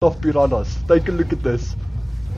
of piranhas. Take a look at this.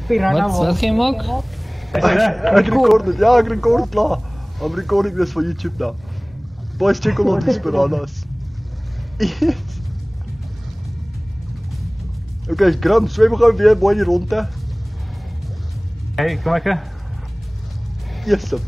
Piranha Wat, wat geen mok? I recorded, yeah, I recorded lah. I'm recording this for YouTube now. Boys, check all of these piranhas. Yes. Oké, okay, Grum, zwem gewoon weer mooi die ronde. Hey, kom lekker. Yes. sir.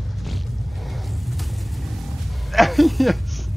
yes.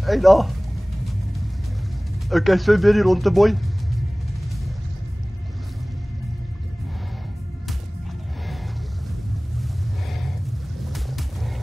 Hey daar. Oké, zwem weer die ronde, boy.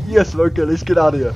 Yes, okay, let's get out of here.